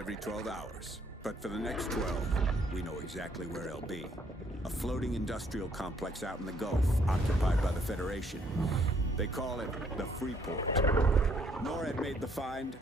every 12 hours. But for the next 12, we know exactly where he'll be. A floating industrial complex out in the Gulf, occupied by the Federation. They call it the Freeport. NORAD made the find,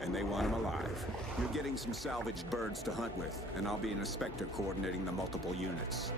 and they want him alive. You're getting some salvaged birds to hunt with, and I'll be an inspector coordinating the multiple units.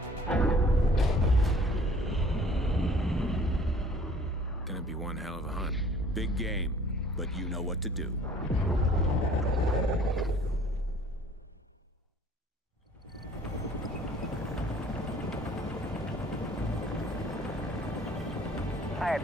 Gonna be one hell of a hunt. Big game, but you know what to do.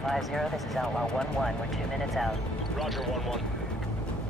5-0, this is Outlaw 1-1. We're two minutes out. Roger, 1-1.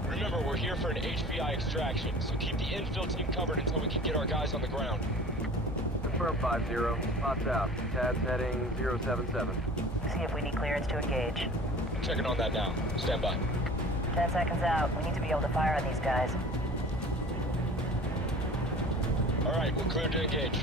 Remember, we're here for an HVI extraction, so keep the infill team covered until we can get our guys on the ground. Confirm 5-0. Spots out. Tad's heading 077. See if we need clearance to engage. I'm checking on that now. Stand by. 10 seconds out. We need to be able to fire on these guys. All right, we're cleared to engage.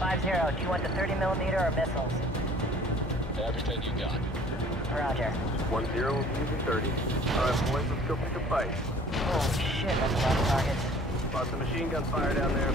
5-0, do you want the 30 millimeter or missiles? Everything you got. Roger. 1-0 will be using 30. Alright, boys, let's go pick a fight. Oh shit, that's a lot of targets. Lots of machine gun fire down there.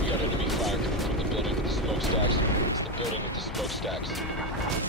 We got enemy fire coming from the building with the smokestacks. It's the building with the smokestacks.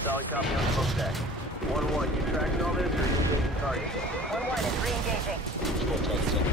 Solid copy on smokestack. 1-1, you tracking all this, or are you engaging target? 1-1 is re-engaging. Four targets up.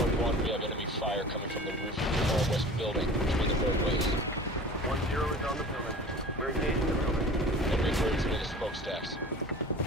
One one, we have enemy fire coming from the roof of the far west building between the roadways. 1-0 is on the building. We're engaging the building. Enemy birds near the smokestacks.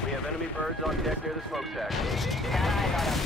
We have enemy birds on deck near the smokestack. Got eyes on them.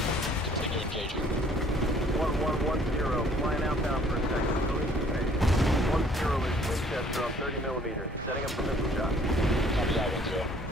Continue engaging. 1110, flying outbound for a second. Release the space. 1-0 is Winchester on 30 millimeter, setting up for missile shot. Copy that one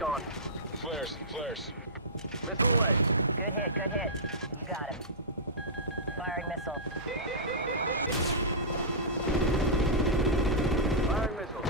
locked on. Flares, flares. Missile away. Good hit, good hit. You got him. Firing missile. Firing missile.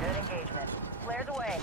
Good engagement. Flares away.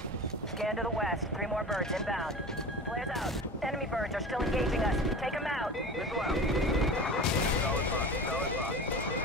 Scan to the west. Three more birds inbound. Flares out. Enemy birds are still engaging us. Take them out. Missile out. Solid box. Solid box.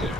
Clear.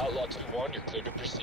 Outlaw 2-1, you're clear to proceed.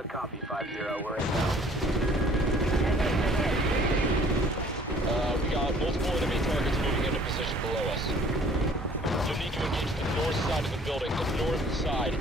We'll cover you. Solid copy. 5-0. We're inbound. Good hit, good hit. Uh, we got multiple enemy targets moving into position below us. You'll need to engage the north side of the building, the north side.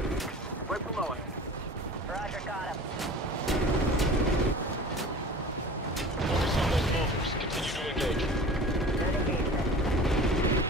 Right below us. Roger, got him. Focus on those movers. Continue to engage. Good engagement.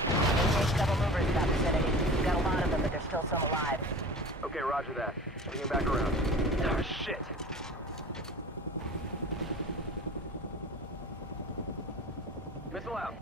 Engage double movers in that vicinity. We've got a lot of them, but there's still some alive. Okay, roger that. Swinging back around. Ah, shit. Missile out.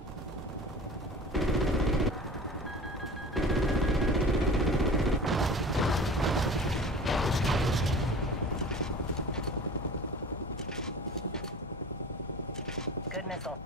Good missile.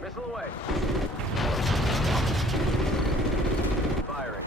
Missile away. Firing.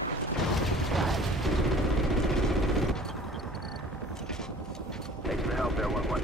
Thanks for the help there, 1-1.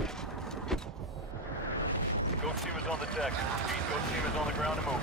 Ghost team is on the deck. Repeat, Ghost team is on the ground and move.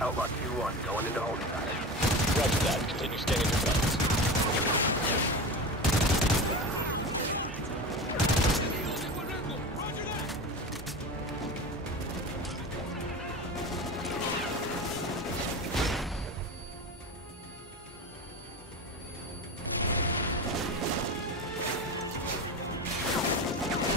Outlaw 2-1, going into holding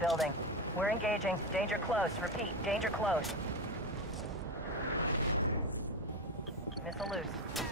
your building. We're engaging. Danger close. Repeat, danger close. Missile loose.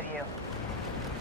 Of you.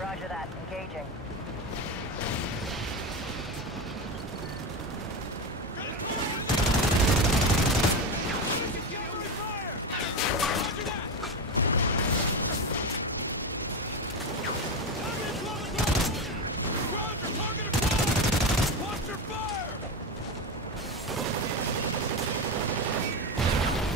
Roger that. Engaging.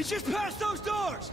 He's just past those doors!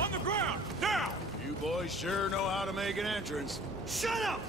On the ground! Now! You boys sure know how to make an entrance. Shut up!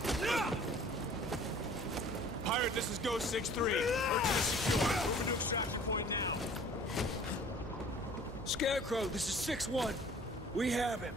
Pirate, this is Ghost 6-3. Urgent to secure. Moving to extraction point now. Scarecrow, this is 6-1. We have him.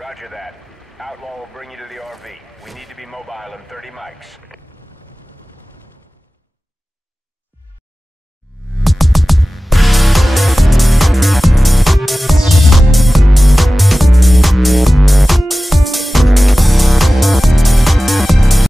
Roger that. Outlaw will bring you to the RV. We need to be mobile in 30 mics.